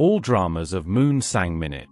All dramas of Moon Sang Min.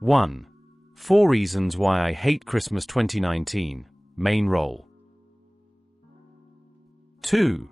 1. Four Reasons Why I Hate Christmas 2019, main role. 2.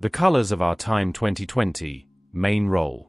The Colors of Our Time 2020, main role.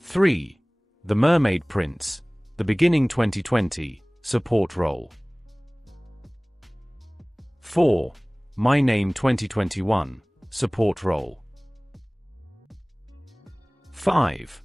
3. The Mermaid Prince, The Beginning 2020, support role. 4. My Name 2021, support role. 5.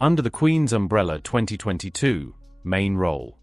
Under the Queen's Umbrella 2022, main role.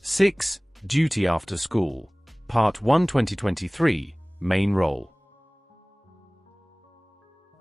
6. Duty After School, Part 1 2023, main role.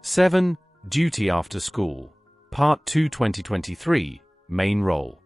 7. Duty After School, Part 2 2023, main role.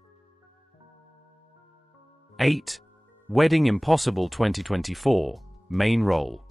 8. Wedding Impossible 2024, main role.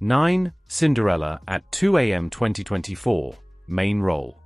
9. Cinderella at 2 a.m. 2024, main role.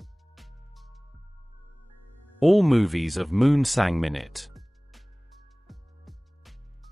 All movies of Moon Sang Min.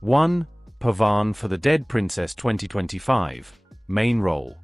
1. Pavane for the Dead Princess 2025, main role.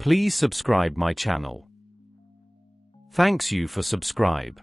Please subscribe my channel. Thanks you for subscribe.